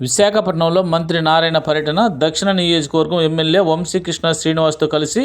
విశాఖపట్నంలో మంత్రి నారాయణ పర్యటన దక్షిణ నియోజకవర్గం ఎమ్మెల్యే వంశీకృష్ణ శ్రీనివాస్తో కలిసి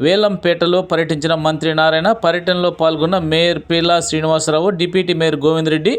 వేలంపేటలో పర్యటించిన మంత్రి నారాయణ పర్యటనలో పాల్గొన్న mayor Peela Srinivasarao deputy mayor Govindareddy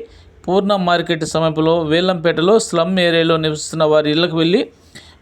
Purna market సమీపంలో వేలంపేటలో స్లమ్ ఏరియాలో నివసిస్తున్న వారి ఇళ్ళకు వెళ్ళి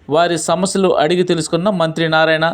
వారి సమస్యలు అడిగి తెలుసుకున్న మంత్రి నారాయణ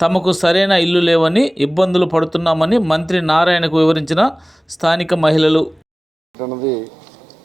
తమకు సరైన ఇల్లు లేవని ఇబ్బందులు పడుతున్నామని మంత్రి నారాయణకు వివరించిన స్థానిక మహిళలు.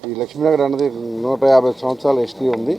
ఈ లక్ష్మీనగర్ అన్నది నూట యాభై సంవత్సరాల హిస్టరీ ఉంది.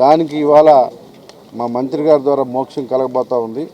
దానికి ఇవాళ మా మంత్రి గారి ద్వారా మోక్షం కలగబోతా ఉంది.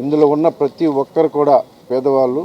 ఇందులో ఉన్న ప్రతి ఒక్కరు కూడా పేదవాళ్ళు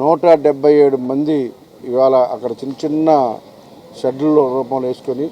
నూట డెబ్బై ఏడు మంది ఇవాళ అక్కడ చిన్న చిన్న షెడ్ల రూపంలో వేసుకొని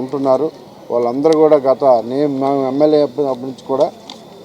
ఉంటున్నారు. వాళ్ళందరూ కూడా గత నేను మా ఎమ్మెల్యే అప్పటి నుంచి కూడా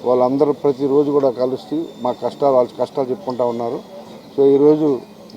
వాళ్ళందరూ ప్రతిరోజు కూడా కలుస్తూ మా కష్టాలు వాళ్ళ కష్టాలు చెప్పుకుంటా ఉన్నారు. సో ఈరోజు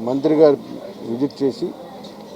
మంత్రి గారు విజిట్ చేసి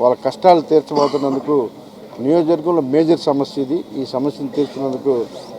వాళ్ళ కష్టాలు తీర్చబోతున్నందుకు నియోజకవర్గంలో మేజర్ సమస్య ఇది. ఈ సమస్యను తీర్చినందుకు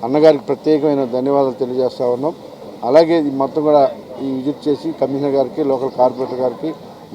అన్నగారికి ప్రత్యేకమైన ధన్యవాదాలు తెలియజేస్తా ఉన్నాం. అలాగే ఇది మొత్తం కూడా ఈ విజిట్ చేసి కమిషనర్ గారికి లోకల్ కార్పొరేటర్ గారికి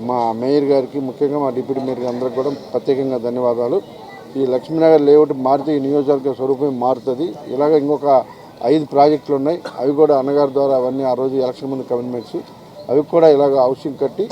మా మేయర్ గారికి ముఖ్యంగా మా డిప్యూటీ మేయర్ గారికి అందరికి కూడా ప్రత్యేకంగా ధన్యవాదాలు. ఈ లక్ష్మీనగర్ లేఅవుట్ మారితే ఈ నియోజకవర్గ స్వరూపం మారుతుంది. ఇలాగ ఇంకొక ఐదు ప్రాజెక్టులు ఉన్నాయి. అవి కూడా అన్నగారి ద్వారా అవన్నీ ఆ రోజు ఎలక్షన్ ముందు కమిట్మెంట్స్. అవి కూడా ఇలాగ హౌసింగ్ కట్టి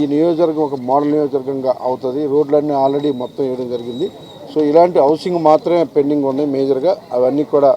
ఈ నియోజకవర్గం ఒక మోడల్ నియోజకవర్గంగా అవుతుంది. రోడ్లన్నీ ఆల్రెడీ మొత్తం వేయడం జరిగింది. సో ఇలాంటి హౌసింగ్ మాత్రమే పెండింగ్ ఉన్నాయి మేజర్గా. అవన్నీ కూడా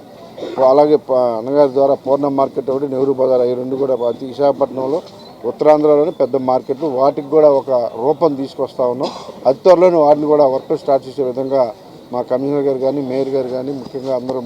అలాగే ప- అన్నగారి ద్వారా పూర్ణ మార్కెట్ ఒకటి నెహ్రూ బజార్ అవి రెండు కూడా విశాఖపట్నంలో ఉత్తరాంధ్రలోని పెద్ద మార్కెట్ వాటికి కూడా ఒక రూపం తీసుకొస్తా ఉన్నాం. అతి త్వరలోనే వాటిని కూడా వర్క్ స్టార్ట్ చేసే విధంగా మా కమిషనర్ గారు కానీ మేయర్ గారు కానీ ముఖ్యంగా అందరూ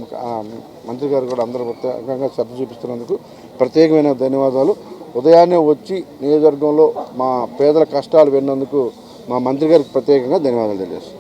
మంత్రి గారు కూడా అందరూ ప్రత్యేకంగా శ్రద్ధ చూపిస్తున్నందుకు ప్రత్యేకమైన ధన్యవాదాలు. ఉదయాన్నే వచ్చి నియోజకవర్గంలో మా పేదల కష్టాలు విన్నందుకు మా మంత్రి గారికి ప్రత్యేకంగా ధన్యవాదాలు తెలియజేస్తాం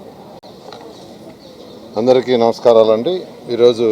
అందరికీ నమస్కారాలండి. ఈరోజు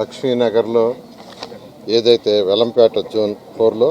లక్ష్మీనగర్లో ఏదైతే వెలంపేట జోన్ ఫోర్లో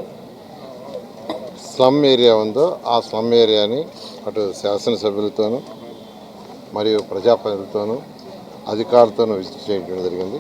స్లమ్ ఏరియా ఉందో ఆ స్లమ్ ఏరియాని అటు శాసనసభ్యులతోనూ మరియు ప్రజాప్రతినిధులతోనూ అధికారులతోనూ విజిట్ చేయడం జరిగింది.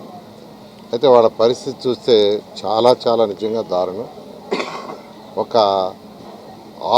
అయితే వాళ్ళ పరిస్థితి చూస్తే చాలా చాలా నిజంగా దారుణం. ఒక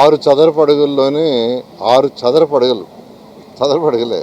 ఆరు చదరపు అడుగుల్లోనే ఆరు చదరపు అడుగులు చదరపు అడుగులే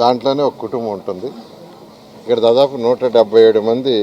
దాంట్లోనే ఒక కుటుంబం ఉంటుంది. ఇక్కడ దాదాపు నూట డెబ్బై ఏడు మంది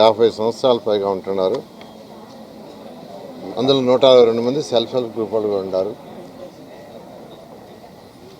యాభై సంవత్సరాల పైగా ఉంటున్నారు. అందులో నూట అరవై రెండు మంది సెల్ఫ్ హెల్ప్ గ్రూప్ వాళ్ళు ఉన్నారు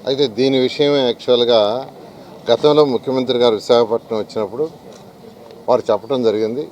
అయితే దీని విషయమే యాక్చువల్గా గతంలో ముఖ్యమంత్రి గారు విశాఖపట్నం వచ్చినప్పుడు వారు చెప్పడం జరిగింది.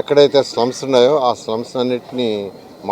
ఎక్కడైతే స్లమ్స్ ఉన్నాయో ఆ స్లమ్స్ అన్నింటినీ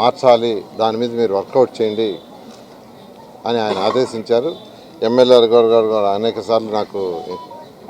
మార్చాలి దాని మీద మీరు వర్కౌట్ చేయండి అని ఆయన ఆదేశించారు. ఎమ్మెల్యే గారు గారు కూడా అనేక సార్లు నాకు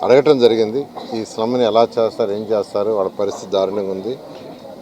అడగటం జరిగింది ఈ స్లమ్ని ఎలా చేస్తారు ఏం చేస్తారు వాళ్ళ పరిస్థితి దారుణంగా ఉంది.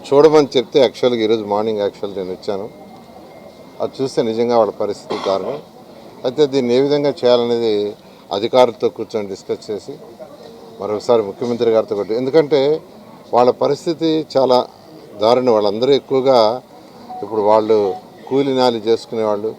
చూడమని చెప్తే యాక్చువల్గా ఈరోజు మార్నింగ్ యాక్చువల్ నేను వచ్చాను. అది చూస్తే నిజంగా వాళ్ళ పరిస్థితి దారుణం. అయితే దీన్ని ఏ విధంగా చేయాలనేది అధికారులతో కూర్చొని డిస్కస్ చేసి మరొకసారి ముఖ్యమంత్రి గారితో కూడా ఎందుకంటే వాళ్ళ పరిస్థితి చాలా దారుణం. వాళ్ళందరూ ఎక్కువగా ఇప్పుడు వాళ్ళు కూలి నాలి చేసుకునే వాళ్ళు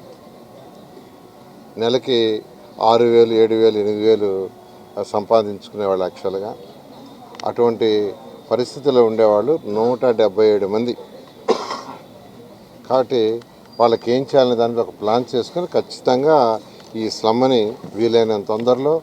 నెలకి ఆరు వేలు ఏడు వేలు ఎనిమిది వేలు సంపాదించుకునేవాళ్ళు యాక్చువల్గా. అటువంటి పరిస్థితిలో ఉండేవాళ్ళు నూట డెబ్బై ఏడు మంది. కాబట్టి వాళ్ళకి ఏం చేయాలనే దానికి ఒక ప్లాన్ చేసుకొని ఖచ్చితంగా ఈ స్లమ్ని వీలైనంత తొందరలో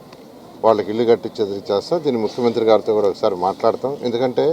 వాళ్ళకి ఇల్లు కట్టించేది చేస్తాం. దీన్ని ముఖ్యమంత్రి గారితో కూడా ఒకసారి మాట్లాడతాం. ఎందుకంటే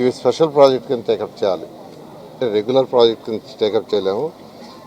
ఇవి స్పెషల్ ప్రాజెక్ట్ కింద టేకప్ చేయాలి. అంటే రెగ్యులర్ ప్రాజెక్ట్ కింద టేకప్ చేయలేము.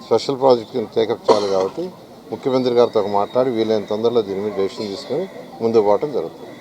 స్పెషల్ ప్రాజెక్ట్ కింద టేకప్ చేయాలి కాబట్టి ముఖ్యమంత్రి గారితో ఒక మాట్లాడి వీలైన తొందరలో దీని మీద డెసిషన్ తీసుకొని ముందు పోవటం జరుగుతుంది.